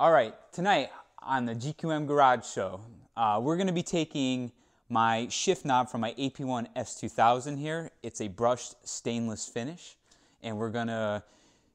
All right, tonight on the GQM Garage Show, uh, we're going to be taking my shift knob from my AP1 S2000 here. It's a brushed stainless finish, and we're going to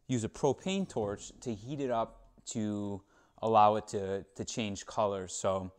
use a propane torch to heat it up to allow it to, to change colors. So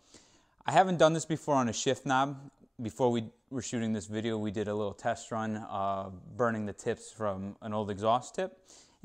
I haven't done this before on a shift knob. Before we were shooting this video, we did a little test run uh, burning the tips from an old exhaust tip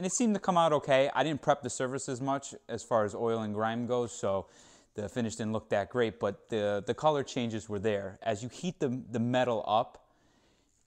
and it seemed to come out okay. I didn't prep the surface as much as far as oil and grime goes, so the finish didn't look that great, but the, the color changes were there. As you heat the, the metal up,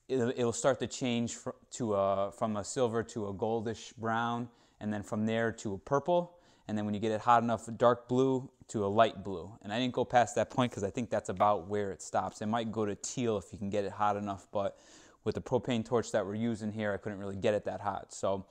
it'll, it'll start to change fr to a, from a silver to a goldish brown, and then from there to a purple, and then when you get it hot enough, dark blue to a light blue. And I didn't go past that point because I think that's about where it stops. It might go to teal if you can get it hot enough, but with the propane torch that we're using here, I couldn't really get it that hot. So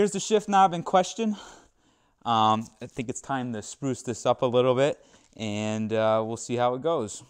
Here's the shift knob in question. Um, I think it's time to spruce this up a little bit and uh, we'll see how it goes.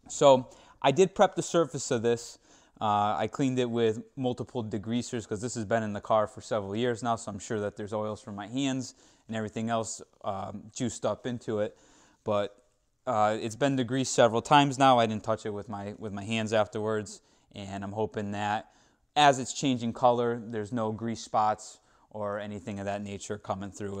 So I did prep the surface of this. Uh, I cleaned it with multiple degreasers because this has been in the car for several years now, so I'm sure that there's oils from my hands and everything else um, juiced up into it. But uh, it's been degreased several times now. I didn't touch it with my with my hands afterwards, and I'm hoping that as it's changing color, there's no grease spots or anything of that nature coming through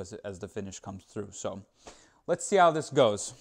as, as the finish comes through. So let's see how this goes.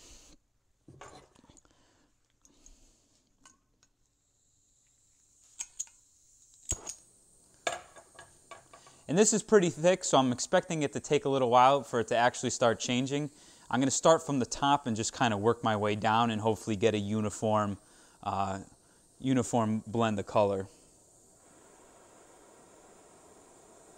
And this is pretty thick, so I'm expecting it to take a little while for it to actually start changing. I'm going to start from the top and just kind of work my way down and hopefully get a uniform, uh, uniform blend of color.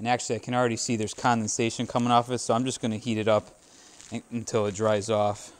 And actually I can already see there's condensation coming off of it, so I'm just to heat it up until it dries off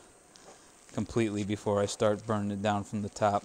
completely before I start burning it down from the top.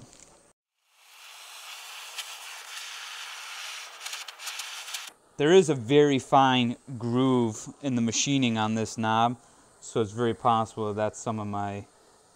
There is a very fine groove in the machining on this knob, so it's very possible that that's some of my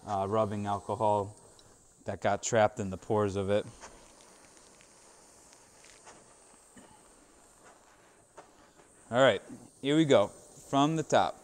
uh, rubbing alcohol that got trapped in the pores of it. All right, here we go from the top.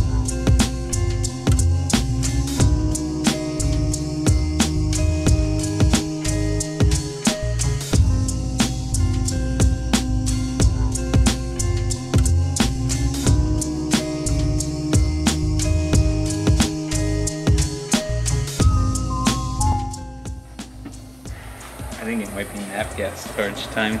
Be nap gas storage time.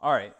All right,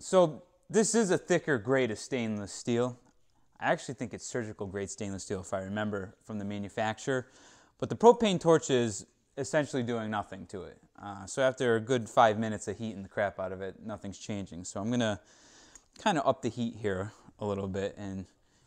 so this is a thicker grade of stainless steel. I actually think it's surgical grade stainless steel if I remember from the manufacturer. But the propane torch is essentially doing nothing to it. Uh, so after a good five minutes of heating the crap out of it, nothing's changing. So I'm gonna kind of up the heat here a little bit and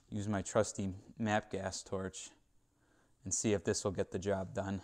use my trusty MAPP gas torch and see if this will get the job done.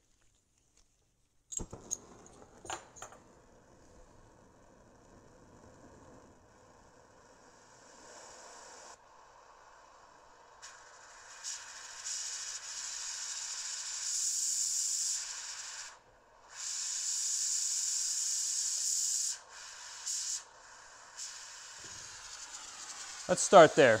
Let's start there.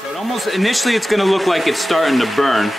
So it almost, initially it's gonna look like it's starting to burn,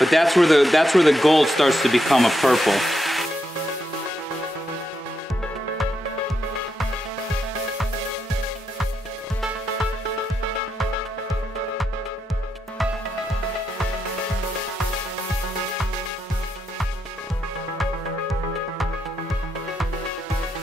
but that's where the that's where the gold starts to become a purple.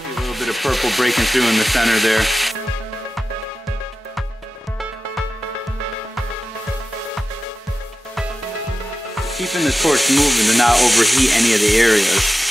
a little bit of purple breaking through in the center there. Keeping the torch moving to not overheat any of the areas.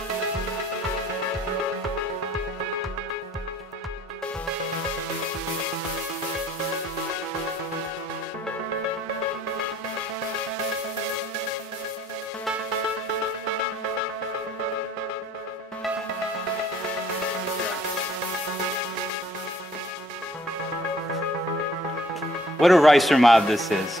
What a ricer mob this is.